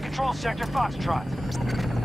control sector Foxtrot.